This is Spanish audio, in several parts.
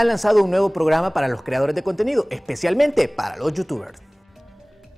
ha lanzado un nuevo programa para los creadores de contenido, especialmente para los youtubers.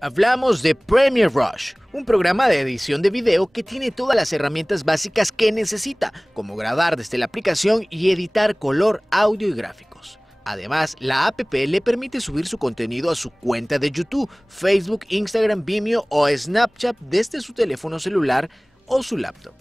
Hablamos de Premiere Rush, un programa de edición de video que tiene todas las herramientas básicas que necesita, como grabar desde la aplicación y editar color, audio y gráficos. Además, la app le permite subir su contenido a su cuenta de YouTube, Facebook, Instagram, Vimeo o Snapchat desde su teléfono celular o su laptop.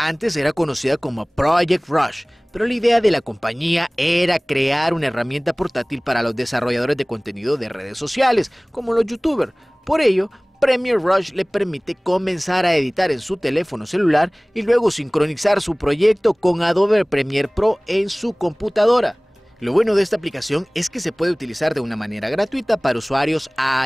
Antes era conocida como Project Rush, pero la idea de la compañía era crear una herramienta portátil para los desarrolladores de contenido de redes sociales, como los youtubers. Por ello, Premiere Rush le permite comenzar a editar en su teléfono celular y luego sincronizar su proyecto con Adobe Premiere Pro en su computadora. Lo bueno de esta aplicación es que se puede utilizar de una manera gratuita para usuarios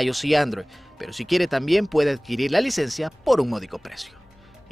iOS y Android, pero si quiere también puede adquirir la licencia por un módico precio.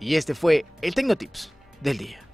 Y este fue el Tecnotips del día.